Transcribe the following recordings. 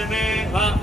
つ目は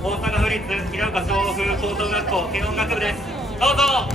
大阪府立平岡総風高等学校軽音楽部ですどうぞ。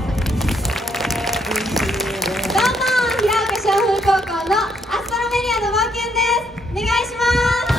どうも平岡小風高校のアストロメリアの冒険です。お願いします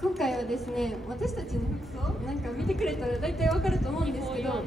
今回はですね私たちの服装なんか見てくれたら大体わかると思うんですけど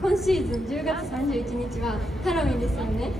今シーズン10月31日はハロウィンですよね。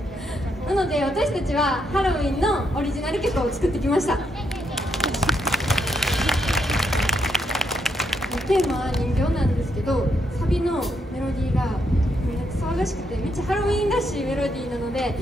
なので私たちはハロウィンのオリジナル曲を作ってきました。テーマは人形なんですけどサビのメロディーがめっちゃ騒がしくてめっちゃハロウィンらしいメロディーなので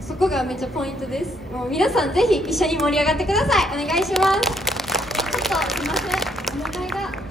そこがめっちゃポイントです。もう皆さんぜひ一緒に盛り上がってください。お願いします。ちょっとすいません。お願いが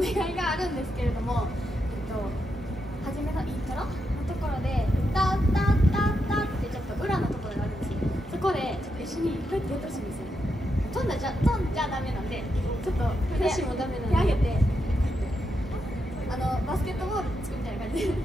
お願いがあるんですけれども、えっと、初めのイントロのところで「タッタッタッタ」ってちょっと裏のところがあるんですよ。そこでちょっと一緒にこうやってやってほしいんですよ。飛んだじゃ飛んじゃダメなんでちょっと私もダメなんで。手上げてあのバスケットボール作るみたいな感じ。で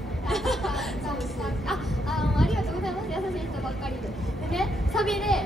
そうです。ああありがとうございます。優しい人ばっかりで。でねサビで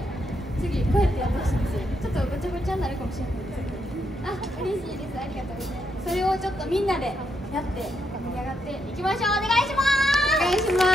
次こうやってやってほしいんですよ。ちょっとごちゃごちゃになるかもしれないですけど。あ嬉しいです。ありがとうございますそれをちょっとみんなでやって盛り上がっていきましょう。お願いします。お願いします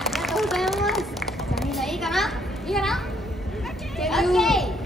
ありがとうございます。じゃあみんないいかな？いいかな？オ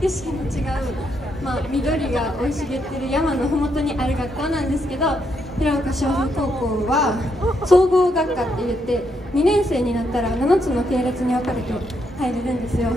景色の違う、まあ、緑が生い茂ってる山の麓にある学校なんですけど平岡小風高校は総合学科って言って2年生になったら7つの系列に分かれて入れるんですよ。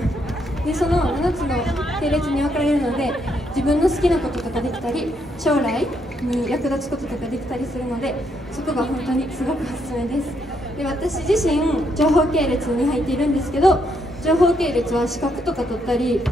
でその7つの系列に分かれるので自分の好きなこととかできたり将来に役立つこととかできたりするのでそこが本当にすごくおすすめです。で私自身情報系列に入っているんですけど情報系列は資格とか取ったり、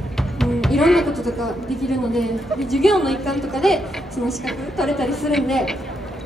うん、いろんなこととかできるのでで授業の一環とかでその資格取れたりするんで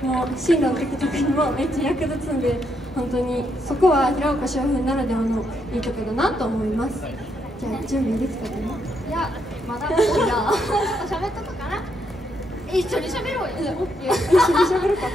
もう進路の時とかにもめっちゃ役立つんで本当にそこは平岡商風ならではのいいところだなと思います。じゃあ準備できたかな？いやまだ多いな。ちょっと喋っとこうかな？一緒に喋ろうよ。一緒に喋るか。い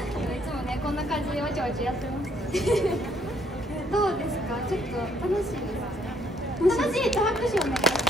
つもねこんな感じでわちゃわちゃやってます。どうですか？ちょっと楽しいです。楽しい。と拍手をお願いします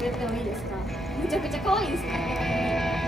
言ってもいいですか？めちゃくちゃ可愛いですね。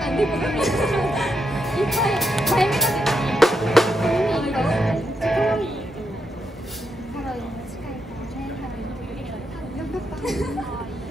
あでもいっぱい。前見た時に耳い。っぱい。めっちゃ可愛い。ハロウィンも近い。からねハロウィンもできたらよかった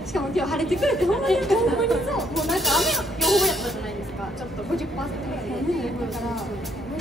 しかも今日晴れてくれてほんまにほんまにそうもうなんか雨の予報やったじゃない。ですかちょっと50%ぐらい。でねだからも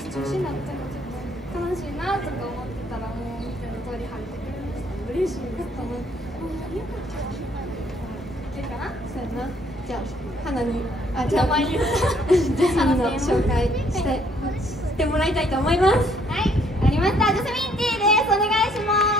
し中止になってもちょっと悲しいなとか思ってたらもう見ての通り晴れてくれました嬉しいですかねもうよかったいけるかな。じゃあ花にあじゃあ名前言うジャスミンの紹介してしてもらいたいと思いますはい、ありました。ジャスミンティーです。お願いします。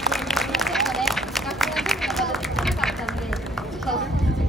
ちょっとね、学校の準備がまだできなかったんで、ちょっと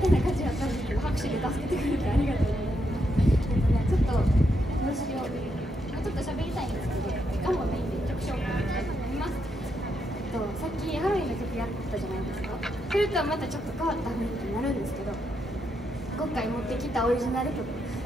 変な感じだったんですけど、拍手で助けてくれてありがとうございます。ちょっと、どうしよう。もうちょっと喋りたいんですけど、時間もないんで、曲紹介したいと思います。えっと、さっきハロウィンの曲やったじゃないですか。それとはまたちょっと変わった雰囲気になるんですけど、今回持ってきたオリジナル曲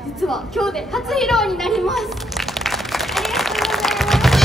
実は今日で初披露になります。ありがとうございます。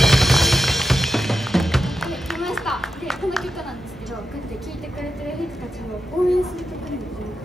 で来ました。でこの曲なんですけどこうやって聴いてくれてる人たちを応援する曲になりま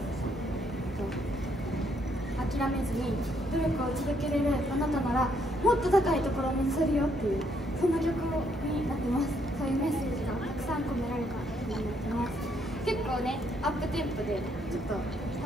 す諦めずに努力を続けれるあなたならもっと高いところを目指せるよっていうそんな曲になってますそういうメッセージがたくさん込められた曲になってます結構ね。アップテンポでちょっと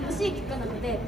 楽しい曲なので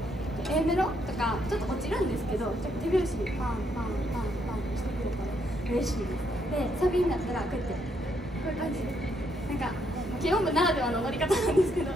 A メロとかちょっと落ちるんですけどちょっと手拍子にパンパンパンパンしてくれたら嬉しいですでサビになったらこうやってこういう感じでなんか軽音部ならではの乗り方なんですけど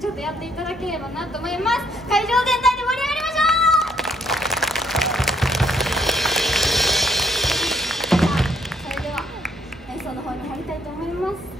ちょっとやっていただければなと思います会場全体で盛り上がりましょうそれでは演奏の方に入りたいと思います。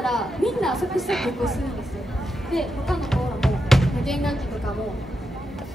ったらみんな作詞作曲をするんですよ。で他の子らも弦楽器とかも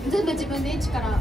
全部自分で一から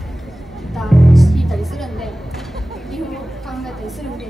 ギターを弾いたりするんでリフを考えたりするんで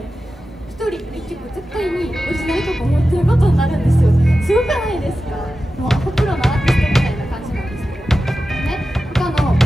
一人一曲絶対にオリジナル曲を持ってることになるんですよ。すごくないですか？もうアホプロのアーティストみたいな感じなんですけど。ね。他の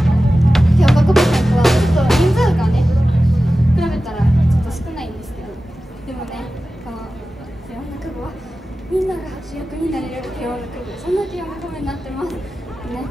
手を学部さんとはちょっと人数がね比べたらちょっと少ないんですけど。でもねみんなが主役になれる手音楽部そんな手音楽部になってますね。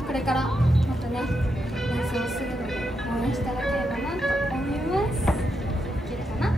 これからまたね演奏するので応援していただければなと思います。いけるかな？は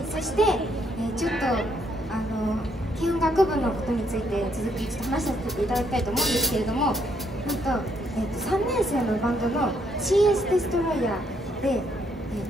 い、そして、えーちょっとあの軽音楽部のことについて続きちょっと話させていただきたいと思うんですけれどもなんと,、えー、と3年生のバンドの CS デストロイヤーで、えー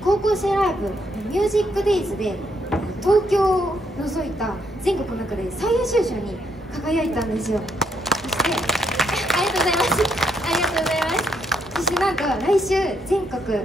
高校生ライブ「ミュージックデイズでえ東京を除いた全国の中で最優秀賞に輝いたんですよ。そしてありがとうございます。ありがとうございます。そしてなんと来週全国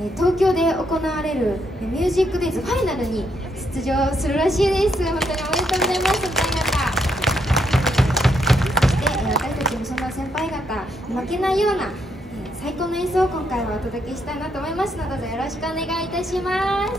え東京で行われるえミュージックデイズファイナルに出場するらしいです。本当におめでとうございます。負けないような、え最高の演奏を今回はお届けしたいなと思いますのでどうぞよろしくお願いいたします。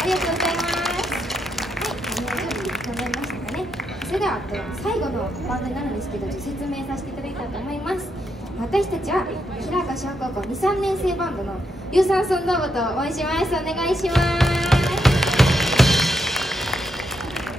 ありがとうございます。はい何を準備考えましたかね。それではえ最後のバンドになるんですけどちょっと説明させていただきたいと思います。私たちは平岡小高校23年生バンドの有酸素運動部と申します。お願いします。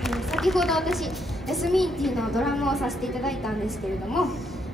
え先ほど私ヤスミンティのドラムをさせていただいたんですけれども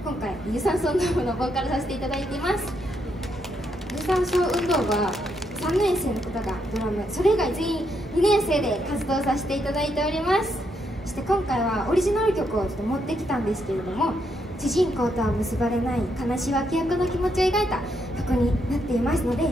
今回有酸素運動部のボーカルさせていただいています。有酸素運動部は3年生の方がドラムそれ以外全員2年生で活動させていただいております。そして今回はオリジナル曲をちょっと持ってきたんですけれども主人公とは結ばれない悲しい脇役の気持ちを描いた曲になっていますので、え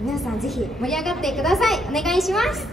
皆さんぜひ盛り上がってください。お願いします。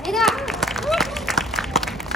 それでは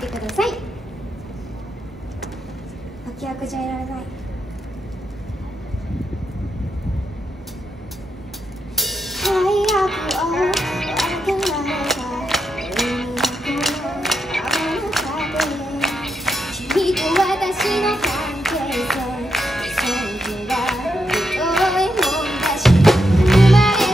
聴いてください。脇役じゃいられない。